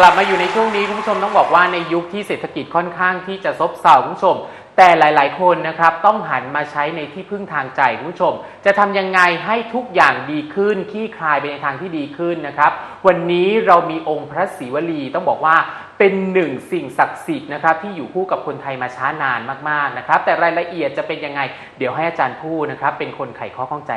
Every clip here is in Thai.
กลับมาอยู่ในช่วงนี้คุณผู้ชมต้องบอกว่าในยุคที่เศรษฐกิจค่อนข้างที่จะซบเซาคุณผู้ชม แต่หลาย ๆ คนนะครับต้องหันมาใช้ในที่พึ่งทางใจคุณผู้ชม จะทำยังไงให้ทุกอย่างดีขึ้นคลี่คลายไปในทางที่ดีขึ้นนะครับ วันนี้เรามีองค์พระศิวลีต้องบอกว่าเป็นหนึ่งสิ่งศักดิ์สิทธิ์นะครับที่อยู่คู่กับคนไทยมาช้านานมาก ๆ นะครับ แต่รายละเอียดจะเป็นยังไง เดี๋ยวให้อาจารย์พูดนะครับ เป็นคนไขข้อข้องใจ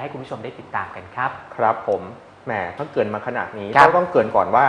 ให้คุณผู้ชมได้ติดตามกันครับ ครับผมแหมถ้าเกินมาขนาดนี้ครับก็ต้องเกรินก่อนว่า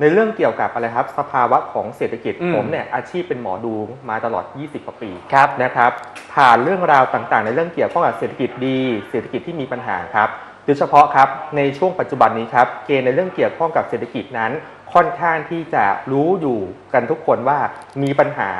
ในเรื่องเกี่ยวกับอะไรครับสภาวะของเศรษฐกิจอืมผมเนี่ยอาชีพเป็นหมอดูมาตลอด 20กว่าปีครับนะครับผ่านเรื่องราวต่างๆ ในเรื่องเกี่ยวข้องกับเศรษฐกิจดี เศรษฐกิจที่มีปัญหาครับโดยเฉพาะครับในช่วงปัจจุบันนี้ครับเกณฑ์ในเรื่องเกี่ยวข้องกับเศรษฐกิจนั้น ค่อนข้างที่จะรู้อยู่กันทุกคนว่ามีปัญหา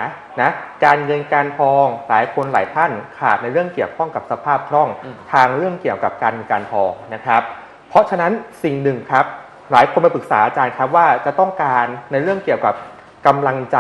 นะการเงินการทองหลายคนหลายท่านขาดในเรื่องเกี่ยวข้องกับสภาพคล่อง อืม ทางเรื่องเกี่ยวกับการเงินการทองนะครับ เพราะฉะนั้นสิ่งหนึ่งครับ หลายคนมาปรึกษาอาจารย์ครับว่าจะต้องการในเรื่องเกี่ยวกับกำลังใจ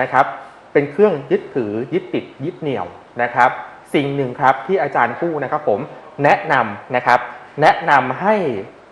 นะครับ เป็นเครื่องยึดถือยึดติดยึดเหนี่ยวนะครับ สิ่งหนึ่งครับที่อาจารย์ผู้นะครับผมแนะนำนะครับ แนะนำให้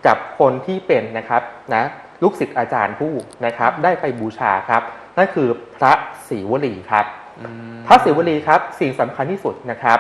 กับคนที่เป็นนะครับนะลูกศิษย์อาจารย์ผู้นะครับ ได้ไปบูชาครับ นั่นคือพระศิวลีครับอืมพระศิวลีครับ สิ่งสำคัญที่สุดนะครับ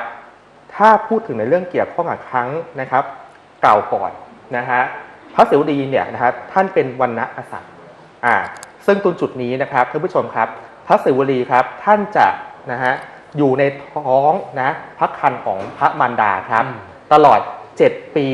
ถ้าพูดถึงในเรื่องเกี่ยวข้องกับครั้งนะครับ เก่าก่อนนะฮะ พระศิวลีเนี่ยนะครับท่านเป็นวันณะกษัตริย์อ่าซึ่งตรงจุดนี้นะครับท่านผู้ชมครับ พระศิวลีครับท่านจะนะฮะอยู่ในท้องนะพระคันของพระมารดาครับอืมตลอด 7 ปี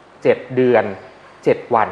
7 เดือน 7 วัน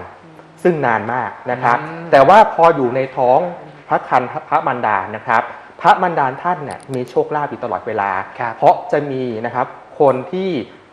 ซึ่งนานมากนะครับอืมแต่ว่าพออยู่ในท้องพระคันพระมารดานะครับ พระมารดาท่านเนี่ยมีโชคลาภอยู่ตลอดเวลาครับเพราะจะมีนะครับคนที่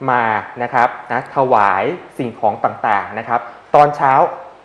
มานะครับนะถวายสิ่งของต่างๆนะครับ ตอนเช้า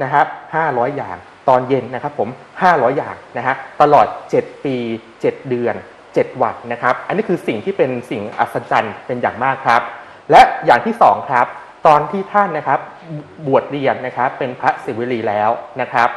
นะครับ 500 อย่าง ตอนเย็นนะครับผม 500 อย่างนะฮะตลอด 7 ปี 7 เดือน 7 วันนะครับ อันนี้คือสิ่งที่เป็นสิ่งอัศจรรย์เป็นอย่างมากครับ และอย่างที่สองครับ ตอนที่ท่านนะครับบวชเรียนนะครับ เป็นพระศิวลีแล้วนะครับ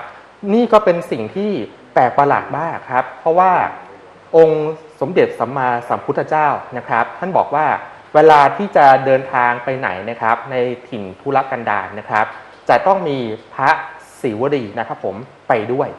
นี่ก็เป็นสิ่งที่แปลกประหลาดมากครับ เพราะว่าองค์สมเด็จสัมมาสัมพุทธเจ้านะครับ ท่านบอกว่า เวลาที่จะเดินทางไปไหนนะครับ ในถิ่นทุรกันดารนะครับ จะต้องมีพระศิวลีนะครับผมไปด้วย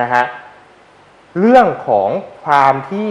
นะฮะเรื่องของความที่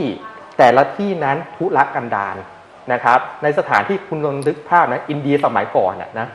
แต่ละที่นั้นทุรกันดารนะครับ ในสถานที่คุณลองนึกภาพนะอินเดียสมัยก่อนน่ะนะ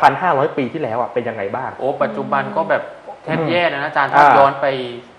2,500 ปีที่แล้วอะเป็นยังไงบ้าง โอ้ ปัจจุบันก็แบบแทบแย่นะอาจารย์ถ้าอ่าย้อนไป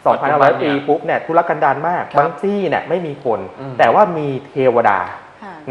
ปัจจุบัน2,500เนี่ปียปุ๊บเนี่ยทุรกันดารมากครับบางที่เนี่ยไม่มีคนอืมแต่ว่ามีเทวดาค่ะ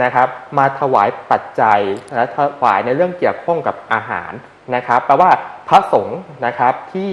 นะครับมาถวายปัจจัยและถวายในเรื่องเกี่ยวข้องกับอาหารนะครับแปลว่าพระสงฆ์นะครับที่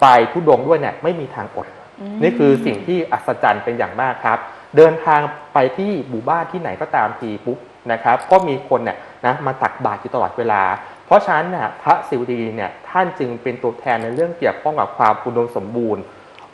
ไปทุดงค์ด้วยเนี่ยไม่มีทางอดมนี่คือสิ่งที่อัศจรรย์เป็นอย่างมากครับ เดินทางไปที่หมู่บ้านที่ไหนก็ตามทีปุ๊บนะครับ ก็มีคนเนี่ยนะมาตักบาตรอยู่ตลอดเวลา เพราะฉะนั้นน่ะพระศิวลีเนี่ยท่านจึงเป็นตัวแทนในเรื่องเกี่ยวข้องกับความอุดมสมบูรณ์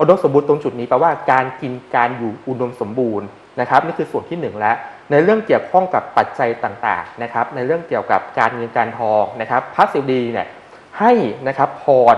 อุดมสมบูรณ์ตรงจุดนี้แปลว่าการกินการอยู่อุดมสมบูรณ์นะครับนี่คือส่วนที่หนึ่งแล้ว ในเรื่องเกี่ยวข้องกับปัจจัยต่างๆนะครับ ในเรื่องเกี่ยวกับการเงินการทองนะครับพระศิวลีเนี่ยให้นะครับพร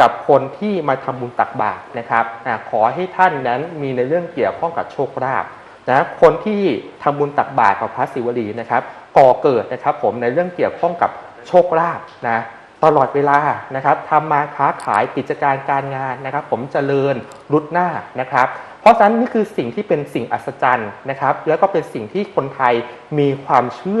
กับคนที่มาทำบุญตักบาตรนะครับขอให้ท่านนั้นมีในเรื่องเกี่ยวข้องกับโชคลาภนะคนที่ทำบุญตักบาตรกับพระศิวลีนะครับก่อเกิดนะครับผมในเรื่องเกี่ยวข้องกับโชคลาภนะตลอดเวลานะครับทำมาค้าขายกิจการการงานนะครับ ผมเจริญรุดหน้านะครับ เพราะฉะนั้นนี่คือสิ่งที่เป็นสิ่งอัศจรรย์นะครับ แล้วก็เป็นสิ่งที่คนไทยมีความเชื่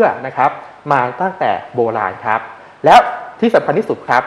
อนะครับ มาตั้งแต่โบราณครับ แล้วที่สำคัญที่สุดครับ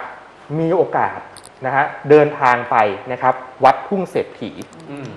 มีโอกาสนะฮะเดินทางไปนะครับ วัดทุ่งเศรษฐีอืม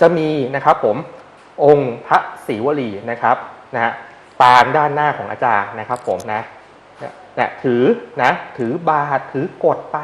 จะมีนะครับผมองค์พระศรีวลีนะครับนะฮะปางด้านหน้าของอาจารย์นะครับ ผมนะเนี่ยเนี่ยถือนะถือบาทถือกดไป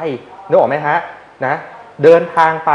นึกออกไหมฮะนะเดินทางไป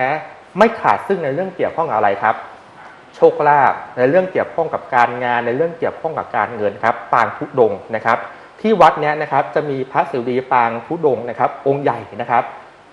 นะ ไม่ขาดซึ่งในเรื่องเกี่ยวข้องอะไรครับ โชคลาภในเรื่องเกี่ยวข้องกับการงาน ในเรื่องเกี่ยวข้องกับการเงินครับ ปางทุดงนะครับ ที่วัดเนี้ยนะครับจะมีพระศิวลีปางทุดงนะครับ องค์ใหญ่นะครับ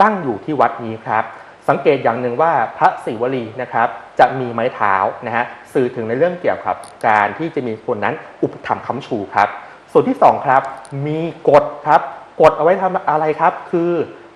ตั้งอยู่ที่วัดนี้ครับ สังเกตอย่างหนึ่งว่าพระศิวลีนะครับจะมีไม้เท้านะฮะสื่อถึงในเรื่องเกี่ยวกับการที่จะมีคนนั้นอุปถัมภ์ค้ำชูครับ ส่วนที่สองครับมีกฎครับกฎเอาไว้ทำอะไรครับคือ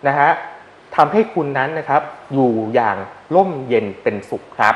นะฮะ ทำให้คุณนั้นนะครับ อยู่อย่างร่มเย็นเป็นสุขครับ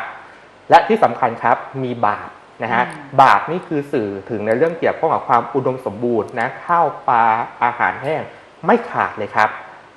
และที่สำคัญครับมีบาตรนะฮะอืมบาตรนี่คือสื่อถึงในเรื่องเกี่ยวข้องกับความอุดมสมบูรณ์นะข้าวปลาอาหารแห้งไม่ขาดเลยครับ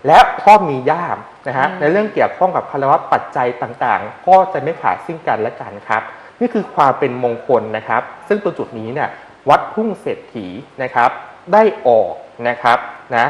และก็มีย่ามนะฮะอืมในเรื่องเกี่ยวข้องกับคารวะปัจจัยต่างๆ ก็จะไม่ขาดซึ่งกันและกันครับ นี่คือความเป็นมงคลนะครับ ซึ่งตัวจุดนี้เนี่ยวัดทุ่งเศรษฐีนะครับ ได้ออกนะครับนะ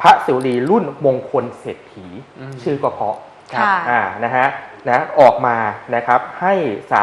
พระศิวลีรุ่นมงคลเศรษฐีอืมชื่อก็เพราะค่ะอ่านะฮะนะออกมานะครับให้สา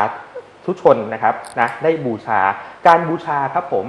ธุชนนะครับนะได้บูชาการบูชาครับผม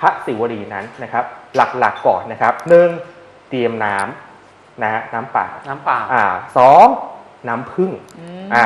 พระศิวลีนั้นนะครับ หลักๆก่อนนะครับหนึ่งเตรียมน้ำนะฮะน้ำเปล่าน้ำเปล่าอ่าสองน้ำผึ้งอืมอ่า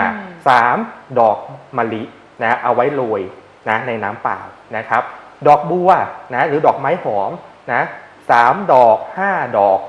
สามดอกมะลินะเอาไว้โรยนะในน้ำเปล่านะครับ ดอกบัวนะหรือดอกไม้หอมนะ สามดอกห้าดอก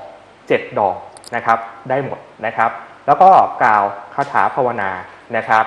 เจ็ดดอกนะครับได้หมดนะครับ แล้วก็กล่าวคาถาภาวนานะครับ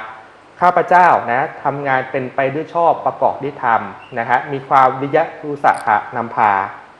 ข้าพเจ้านะทำงานเป็นไปด้วยชอบประกอบด้วยธรรมนะฮะมีความวิยะรุสขะนำพา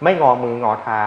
ไม่งอมืองอเท้า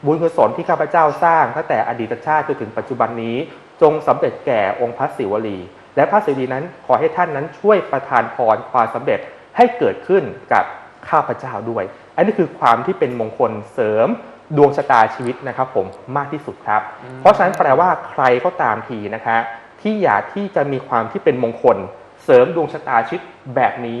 บุญกุศลที่ข้าพเจ้าสร้างตั้งแต่อดีตชาติจนถึงปัจจุบันนี้ จงสำเร็จแก่องค์พระศิวลี และพระศิวลีนั้นขอให้ท่านนั้นช่วยประทานพรความสำเร็จให้เกิดขึ้นกับข้าพเจ้าด้วย อันนี้คือความที่เป็นมงคลเสริมดวงชะตาชีวิตนะครับผมมากที่สุดครับอืมเพราะฉะนั้นแปลว่าใครก็ตามทีนะคะที่อยากที่จะมีความที่เป็นมงคล เสริมดวงชะตาชีวิตแบบนี้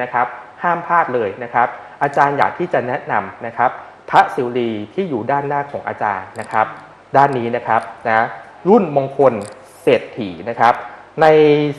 นะครับ ห้ามพลาดเลยนะครับ อาจารย์อยากที่จะแนะนำนะครับพระศิวลีที่อยู่ด้านหน้าของอาจารย์นะครับ ด้านนี้นะครับนะรุ่นมงคลเศรษฐีนะครับ ใน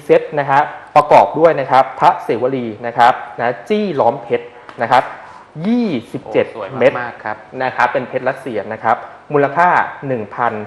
เซตนะครับประกอบด้วยนะครับ พระเสวลีนะครับนะจี้ล้อมเพชรนะครับ โอ้สวย27 เม็ดมากๆครับ นะครับ เป็นเพชรรัสเซียนะครับ มูลค่า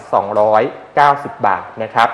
1,290 บาทนะครับ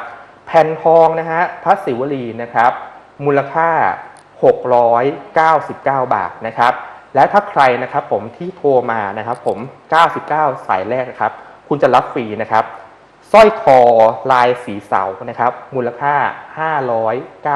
แผ่นทองนะฮะพระศิวลีนะครับ มูลค่า 699 บาทนะครับ และถ้าใครนะครับผมที่โทรมานะครับผม 99 สายแรกนะครับ คุณจะรับฟรีนะครับ สร้อยคอลายสีเสานะครับ มูลค่า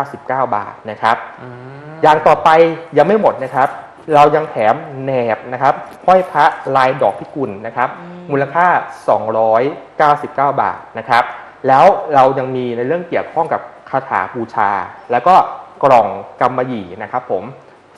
599 บาทนะครับ อืมอย่างต่อไปยังไม่หมดนะครับ เรายังแถมแหนบนะครับห้อยพระลายดอกพิกุลนะครับอืมมูลค่า 299 บาทนะครับ แล้วเรายังมีในเรื่องเกี่ยวข้องกับคาถาบูชา แล้วก็กล่องกำมะหยี่นะครับผม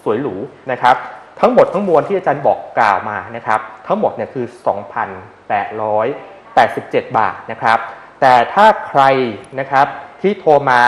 สวยหรูนะครับทั้งหมดทั้งมวลที่อาจารย์บอกกล่าวมานะครับ ทั้งหมดเนี่ยคือ 2,887 บาทนะครับ แต่ถ้าใครนะครับที่โทรมา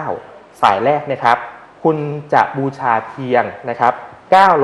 99 สายแรกนะครับ คุณจะบูชาเพียงนะครับ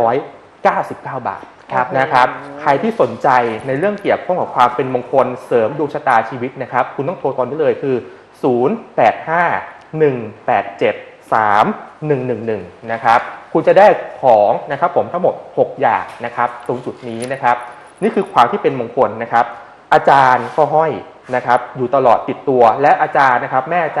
999 บาทครับนะครับ ใครที่สนใจในเรื่องเกี่ยวข้องกับความเป็นมงคลเสริมดวงชะตาชีวิตนะครับ คุณต้องโทรตอนนี้เลยคือ 0851873111 นะครับ คุณจะได้ของนะครับผมทั้งหมด 6 อย่างนะครับ ตรงจุดนี้นะครับ นี่คือความที่เป็นมงคลนะครับ อาจารย์ก็ห้อยนะครับ อยู่ตลอดติดตัวและอาจารย์นะครับ แม่อาจ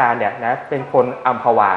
ารย์เนี่ยนะเป็นคนอัมพวา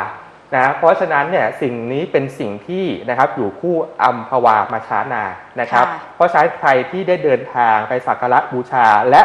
นะเพราะฉะนั้นเนี่ยสิ่งนี้เป็นสิ่งที่นะครับอยู่คู่อัมพวามาช้านานนะครับค่ะเพราะฉะนั้นใครที่ได้เดินทางไปสักการะบูชาและ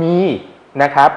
มีนะครับ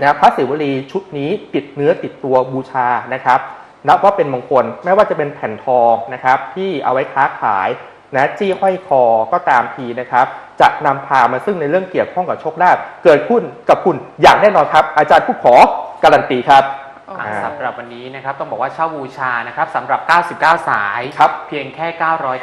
นะพระศิวลีชุดนี้ติดเนื้อติดตัวบูชานะครับนับว่าเป็นมงคลไม่ว่าจะเป็นแผ่นทองนะครับ ที่เอาไว้ค้าขายนะจี้ห้อยคอก็ตามทีนะครับ จะนำพามาซึ่งในเรื่องเกี่ยวข้องกับโชคลาภเกิดขึ้นกับคุณอย่างแน่นอนครับ อาจารย์ผู้ขอการันตีครับโอ้โหอ่าสำหรับวันนี้นะครับต้องบอกว่าเช่าบูชานะครับสำหรับ 99 สายครับเพียงแค่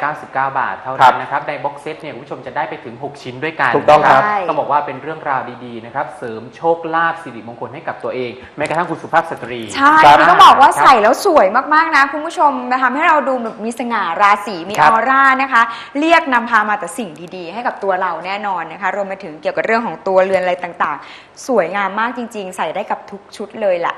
999 บาท เท่าครันั้บนนะครับในบ็อกเซตเนี่ยคุณผู้ชมจะได้ไปถึง 6 ชิ้นด้วยกันถูกต้องครับ นะใช่ต้องบอกว่าเป็นเรื่องราวดีๆนะครับเสริมโชคลาภสิริมงคลให้กับตัวเอง แม้กระทั่งคุณสุภาพสตรี ใช่ครับ คือต้องบอกว่าครับใส่แล้วสวยมากๆนะคุณผู้ชมนะทำให้เราดูแบบมีสง่าราศีมีครัอบ อร่านะคะ เรียกนำพามาแต่สิ่งดีๆ ให้กับตัวเราแน่นอนนะคะ รวมไปถึงเกี่ยวกับเรื่องของตัวเรือนอะไรต่างๆ สวยงามมากจริง ๆ ใส่ได้กับทุกชุดเลยล่ะ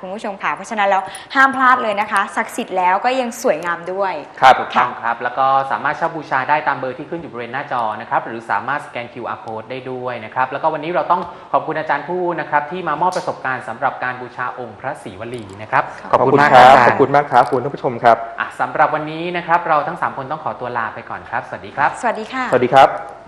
คุณผู้ชมค่ะเพราะฉะนั้นแล้วห้ามพลาดเลยนะคะศักดิ์สิทธิ์แล้วก็ยังสวยงามด้วย ครับถูกต้องครับ แล้วก็สามารถเช่าบูชาได้ตามเบอร์ที่ขึ้นอยู่บริเวณหน้าจอนะครับ หรือสามารถสแกน QR code ได้ด้วยนะครับ แล้วก็วันนี้เราต้องขอบคุณอาจารย์ผู้นะครับที่มามอบประสบการณ์สำหรับการบูชาองค์พระศรีวลีนะครับขอบคุณมากคครัรับบอาจารขอบย์คุณมากครับคุณท่านผู้ชมครับ อะสำหรับวันนี้นะครับเราทั้ง3คนต้องขอตัวลาไปก่อนครับ สวัสดีครับ สวัสดีค่ะ สวัสดีครับ